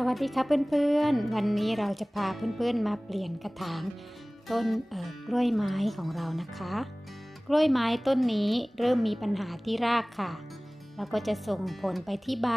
สวัสดีค่ะเพื่อนๆ วันนี้เราจะพาเพื่อนๆมาเปลี่ยนกระถางต้นกล้วยไม้ของเรานะคะ กล้วยไม้ต้นนี้เริ่มมีปัญหาที่รากค่ะ แล้วก็จะส่งผลไปที่ใบ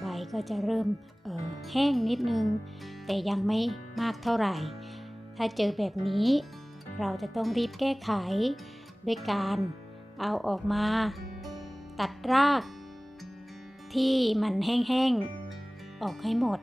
ใบก็จะเริ่มแห้งนิดนึง แต่ยังไม่มากเท่าไหร่ ถ้าเจอแบบนี้ เราจะต้องรีบแก้ไข ด้วยการเอาออกมา ตัดรากที่มันแห้งๆ ออกให้หมด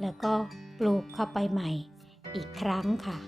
แล้วก็ปลูกเข้าไปใหม่อีกครั้งค่ะ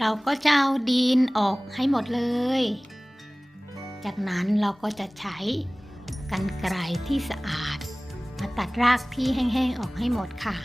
เราก็จะเอาดินออกให้หมดเลย จากนั้นเราก็จะใช้กันไกรที่สะอาด มาตัดรากที่แห้งๆออกให้หมดค่ะ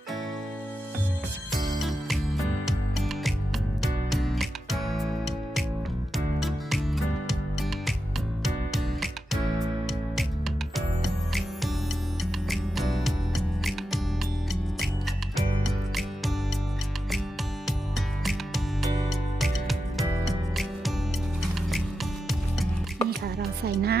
เราใส่น้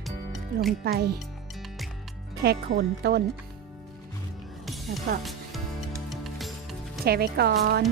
ำลงไป แค่โคนต้น แล้วก็แช่ไว้ก่อน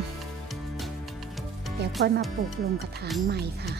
เดี๋ยวค่อยมาปลูกลงกระถางใหม่ค่ะ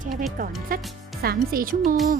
แช่ไว้ก่อนสัก 3-4 ชั่วโมง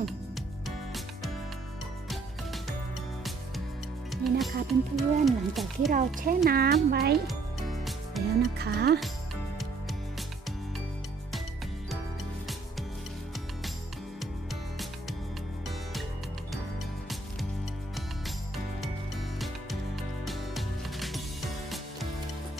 นี่นะคะเพื่อนๆหลังจากที่เราแช่น้ำไว้ นะคะ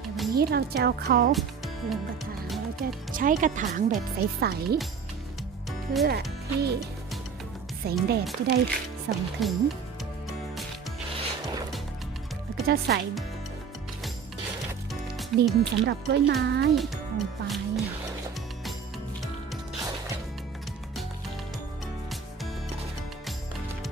เดี๋ยววันนี้เราจะเอาเขาลงกระถาง เราจะใช้กระถางแบบใส ๆ เพื่อที่แสงแดดจะได้ส่องถึง แล้วก็จะใส่ ดินสำหรับกล้วยไม้ลงไป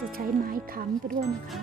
จะใช้ไม้ค้ำไปด้วยนะคะ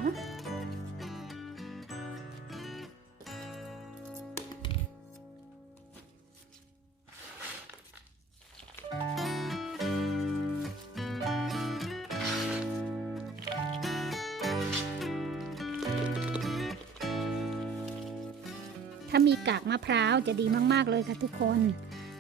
ถ้ามีกากมะพร้าวจะดีมาก ๆ เลยค่ะทุกคน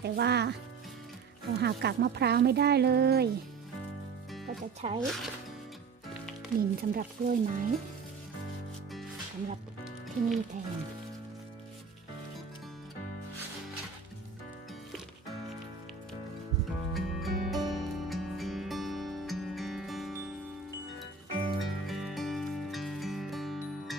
แต่ว่าเราหากากมะพร้าวไม่ได้เลย ก็จะใช้ดินสำหรับกล้วยไม้สำหรับที่นี่แทน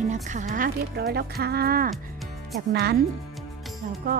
นี่นะคะ เรียบร้อยแล้วค่ะ จากนั้นเราก็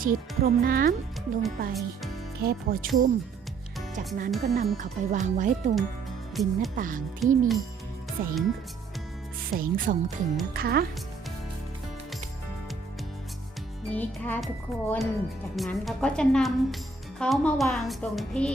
ฉีดพรมน้ำลงไปแค่พอชุ่ม จากนั้นก็นำเขาไปวางไว้ตรงริมหน้าต่างที่มีแสงแสงส่องถึงนะคะ นี่ค่ะทุกคน จากนั้นเราก็จะนำเขามาวางตรงที่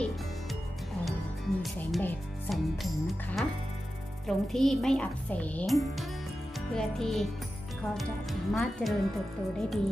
มีแสงแดดส่องถึงนะคะ ตรงที่ไม่อับแสง เพื่อที่เขาจะสามารถเจริญเติบโตได้ดี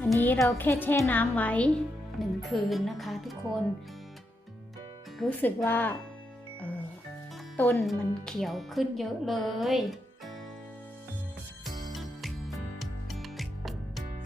อันนี้เราแค่แช่น้ำไว้หนึ่งคืนนะคะทุกคน รู้สึกว่าออต้นมันเขียวขึ้นเยอะเลย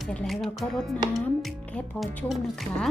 เสร็จแล้วเราก็รดน้ำแค่พอชุ่มนะคะ